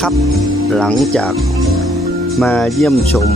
ครับ หลังจากมาเยี่ยมชม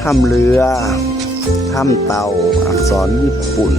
ถ้ำเรือถ้ำเต่าอักษรญี่ปุ่น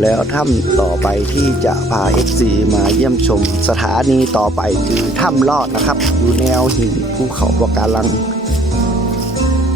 แล้วถ้ำต่อไปที่จะพา FC มาเยี่ยมชมสถานีต่อไปคือถ้ำลอดนะครับ อยู่แนวหินภูเขาปะการัง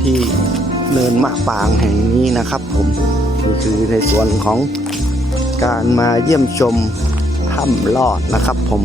ที่เนินมะปางแห่งนี้นะครับ ผมนี่คือในส่วนของการมาเยี่ยมชมถ้ำลอดนะครับผม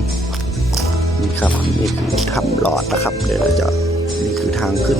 นี่ครับนี่คือถ้ำหลอดนะครับ เดี๋ยวเราจะนี่คือทางขึ้น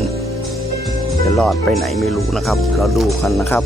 จะหลอดไปไหนไม่รู้นะครับ เราดูกันนะครับ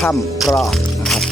ถ้ำรอดนะครับ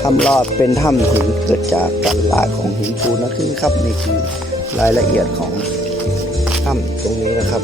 ถ้ำรอดเป็นถ้ำหินเกิดจากการละลายของหินปูนนะคือครับนี่คือรายละเอียดของถ้ำตรงนี้นะครับ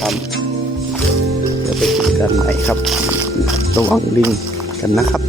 ถ้ำเดี๋ยวไปดูกันใหม่ครับระวังลิงกันนะครับ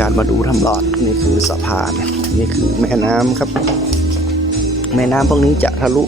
การมาดูถ้ำรอดนี่คือสะพาน นี่คือแม่น้ำครับ แม่น้ำพวกนี้จะทะลุ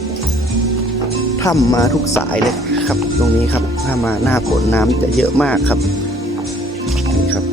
ถ้ำมาทุกสายเลยครับ ตรงนี้ครับถ้ามาหน้าฝนน้ำจะเยอะมากครับนี่ครับ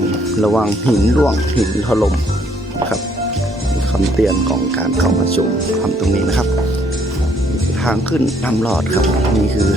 ระวังหินร่วงหินถล่มครับคำเตือนของการเข้ามาชมทำตรงนี้นะครับ ทางขึ้นทำหลอดครับ นี่คือ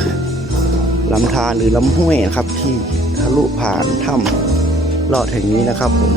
ลำธารหรือลำห้วยนะครับ ที่ทะลุผ่านถ้ำหลอดแห่งนี้นะครับผม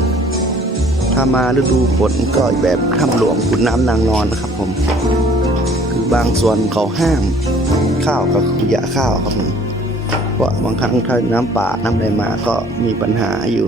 ถ้ามาฤดูฝนก็แบบถ้ำหลวงขุนน้ำนางนอนนะครับผม คือบางส่วนเขาห้ามข้าวกับขยะข้าวครับผมเพราะบางครั้งถ้าน้ำป่าน้ำอะไรมาก็มีปัญหาอยู่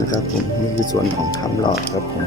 นะครับผมนี่คือส่วนของถ้ำรอดครับผม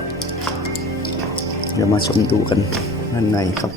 เดี๋ยวมาชมดูกันด้านในครับ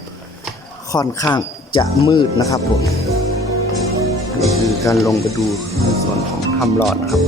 ค่อนข้างจะมืดนะครับผมนี่คือการลงไปดูในส่วนของถ้ำรอดนะครับ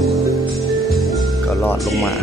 ก็หลอดลงมา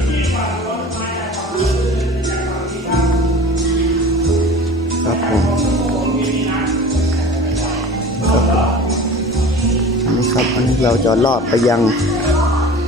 นนี้ครับอันนี้เราจะลอดไปยัง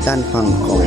ด้านฝั่งของ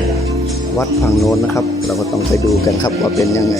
วัดฝั่งโน้นนะครับ เราก็ต้องไปดูกันครับว่าเป็นยังไง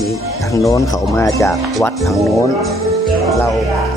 นี่ทางโน้นเขามาจากวัดทางโน้น เรา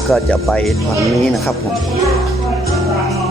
ก็จะไปฝั่งนี้นะครับผม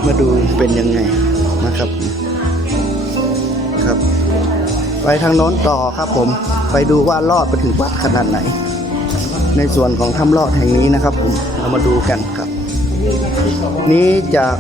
มาดูเป็นยังไงนะครับครับ ไปทางโน้นต่อครับผมไปดูว่าลอดไปถึงวัดขนาดไหน ในส่วนของถ้ำลอดแห่งนี้นะครับผมเรามาดูกันครับ นี้จาก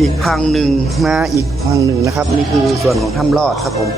อีกพังหนึ่งมาอีกพังหนึ่งนะครับ นี่คือส่วนของถ้ำลอดครับผม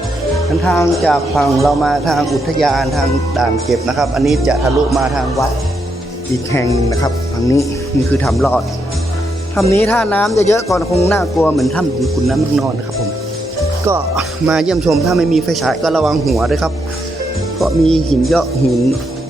ทางจากพังเรามาทางอุทยานทางด่านเก็บนะครับ อันนี้จะทะลุมาทางวัดอีกแห่งหนึ่งนะครับทางนี้นี่คือถ้ำลอดถ้ำนี้ถ้าน้ำจะเยอะก่อนคงน่ากลัวเหมือนถ้ำของขุนน้ำนางนอนนะครับผม ก็มาเยี่ยมชมถ้าไม่มีไฟฉายก็ระวังหัวด้วยครับ เพราะมีหินเยอะหิน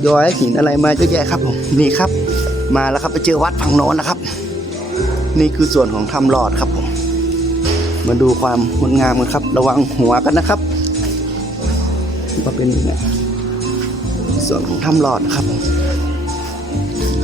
ย้อยหินอะไรมาเยอะแยะครับผมนี่ครับ มาแล้วครับไปเจอวัดฝั่งโน้นนะครับ นี่คือส่วนของถ้ำหลอดครับผมมาดูความงดงามกันครับ ระวังหัวกันนะครับว่าเป็นส่วนของถ้ำหลอดนะครับ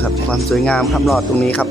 ครับความสวยงามถ้ำหลอดตรงนี้ครับ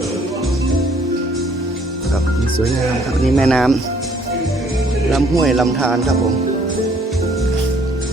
ครับสวยงามครับนี่แม่น้ำ ลำห้วยลำธารครับผม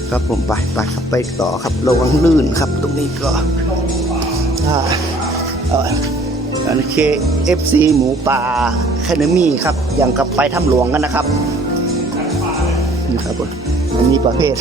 ครับผมไปไปครับไปต่อครับระวังลื่นครับ ตรงนี้ก็ถ้าอันเคเอฟซีหมูป่าแคนมี่ครับอย่างกับไปถ้ำหลวงกันนะครับนี่ครับผมอันนี้ประเภท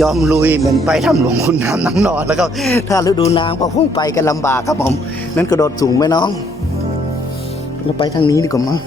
จอมลุยเหมือนไปถ้ำหลวงคุณน้ำนังนอนแล้วก็ถ้าฤดูน้ำก็คงไปกันลำบากครับผม นั้นกระโดดสูงไหมน้อง เราไปทางนี้ดีกว่ามั้ง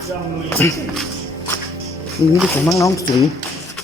นี้ดีกว่ามั้งน้องสูง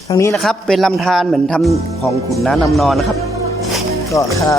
ทางนี้นะครับเป็นลำธารเหมือนทำของขุนน้ำนำนอนนะครับ ก็ถ้า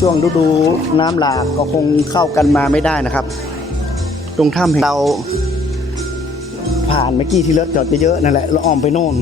ช่วงฤดูน้ำหลากก็คงเข้ากันมาไม่ได้นะครับ ตรงถ้ำแห่งเราผ่านเมื่อกี้ที่รถจอดเยอะๆนั่นแหละเราอ้อมไปโน่น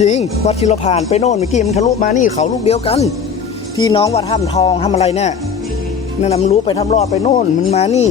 จริงวัดที่เราผ่านไปโน่นเมื่อกี้มันทะลุมานี่เขาลูกเดียวกัน ที่น้องว่าถ้ำทองทำอะไรเนี่ยนั่นนะมันรู้ไปทำรอดไปโน่นมันมานี่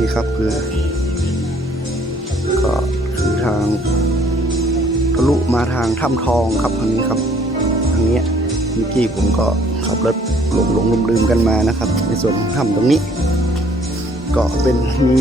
นี่ครับคือ ก็คือทางทะลุมาทางถ้ำทองครับทางนี้ครับทางนี้เมื่อกี้ผมก็ขับรถหลงหลงลืมลืมกันมานะครับ ในส่วนของถ้ำตรงนี้ ก็เป็นมี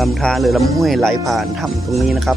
ลำธารหรือลำห้วยไหลผ่านถ้ำตรงนี้นะครับ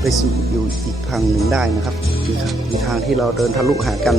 ไปสู่อยู่อีกทางหนึ่งได้นะครับนี่ครับมีทางที่เราเดินทะลุหากัน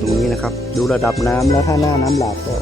ตรงนี้นะครับ ดูระดับน้ำแล้วถ้าหน้าน้ำหลากก็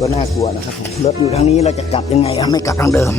ก็น่ากลัวนะครับผมรถอยู่ทางนี้เราจะกลับยังไงอะไม่กลับทางเดิม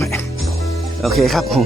โอเคครับผม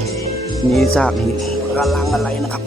มีซากหินกำลังอะไรนะครับ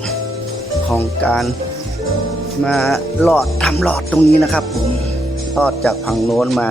ของการมาหลอดทำหลอดตรงนี้นะครับผมลอดจากฝั่งโน้นมา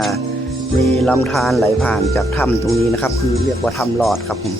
มีลำธารไหลผ่านจากถ้ำตรงนี้นะครับ คือเรียกว่าทำหลอดครับผม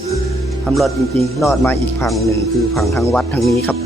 ทำหลอดจริงๆลอดมาอีกฝั่งหนึ่งคือฝั่งทางวัดทางนี้ครับ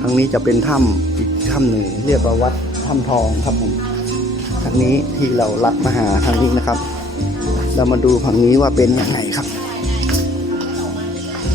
ทางนี้จะเป็นถ้ำอีกถ้ำหนึ่งเรียกว่าวัดถ้ำทองครับผม ทางนี้ที่เราลัดมาหาทางนี้นะครับ เรามาดูฝั่งนี้ว่าเป็นยังไงครับ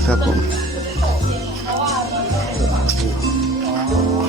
ครับผม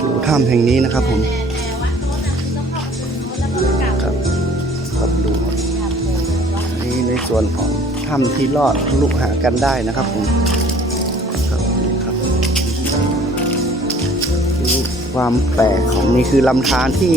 ดูถ้ำแห่งนี้นะครับผมครับครับดูนี่ในส่วนของถ้ำที่ลอดทะลุหากันได้นะครับผมครับครับดูความแปลกของนี่คือลำธารที่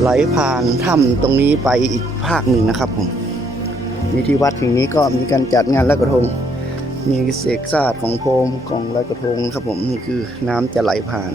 ไหลผ่านถ้ำตรงนี้ไปอีกภาคหนึ่งนะครับผมมีที่วัดแห่งนี้ก็มีการจัดงานลอยกระทง มีเสกซาดของโพมกองลอยกระทงครับผมนี่คือน้ำจะไหลผ่าน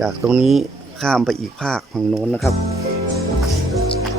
จากตรงนี้ข้ามไปอีกภาคฝั่งโน้นนะครับ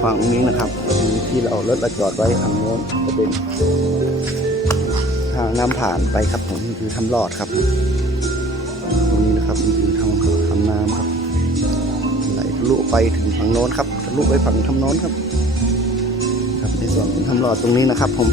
ฝั่งนี้นะครับที่เรารถเราจอดไว้ฝั่งโน้นจะเป็นทางน้ำผ่านไปครับผมนี่คือทำลอดครับ ตรงนี้นะครับนี่คือทางทำน้ำครับ ลุไปถึงฝั่งโน้นครับทะลุไปฝั่งทำโน้นครับ ครับในส่วนของทำลอดตรงนี้นะครับ ผม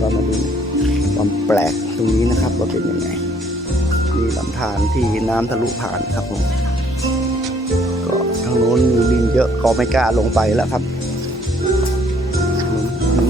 ก็มาดูความแปลกตรงนี้นะครับว่าเป็นยังไงมีลำธารที่น้ำทะลุผ่านครับผมก็ทางโน้นมีลิงเยอะก็ไม่กล้าลงไปแล้วครับ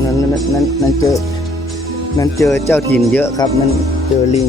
นั่นนั่นนั่นนั่นเจอนั่นเจอเจ้าถิ่นเยอะครับนั่นเจอลิง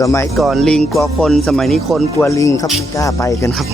สมัยก่อนลิงกลัวคน สมัยนี้คนกลัวลิงครับไม่กล้าไปกันครับ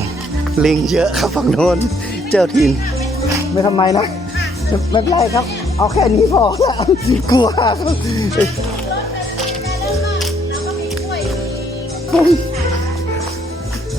ลิงเยอะครับฝั่งโน้นเจ้าถิ่นไม่ทำไมนะไม่เป็นไรครับ เอาแค่นี้พอแล้วกลัวครับ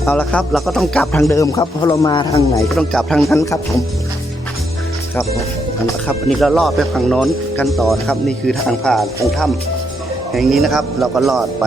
เอาละครับ เราก็ต้องกลับทางเดิมครับเพราะเรามาทางไหนก็ต้องกลับทางนั้นครับผมครับเอาละครับอันนี้เราลอดไปฝั่งโน้นกันต่อนะครับ นี่คือทางผ่านของถ้ำแห่งนี้นะครับ เราก็ลอดไป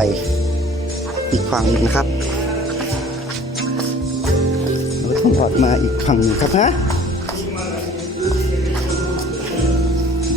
อีกฝั่งหนึ่งนะครับเราต้องลอดมาอีกฝั่งหนึ่งครับฮะ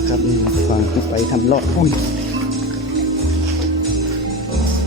ครับนี่ฝั่งที่ไปทำลอดพุ่น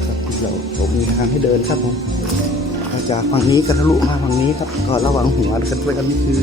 ครับเราผมมีทางให้เดินครับผมเราจากฝั่งนี้ก็ทะลุมาฝั่งนี้ครับ ก็ระวังหัวกันด้วยกันนี่คือ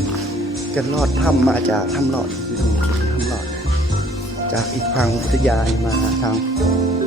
กันลอดถ้ำมาจากถ้ำลอดคือตรงนี้ถ้ำลอด จากอีกฝั่งอุทยานมาทาง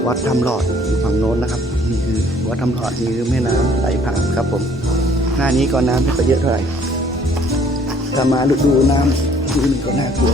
วัดถ้ำลอดอยู่ฝั่งโน้นนะครับ นี่คือวัดถ้ำลอดนี่คือแม่น้ำไหลผ่านครับผม หน้านี้ก็น้ำไม่ค่อยเยอะเท่าไหร่ถ้ามาฤดูน้ำดูนี่ก็น่ากลัว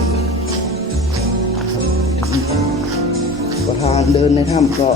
ก็ทางเดินในถ้ำก็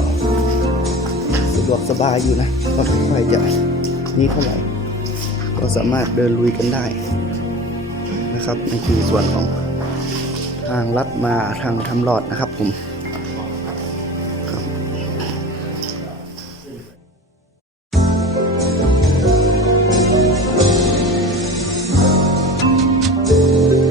สะดวกสบายอยู่นะก็ไม่ค่อยจะนี่เท่าไหร่ ก็สามารถเดินลุยกันได้นะครับนี่คือส่วนของทางลัดมาทางทำหลอดนะครับผม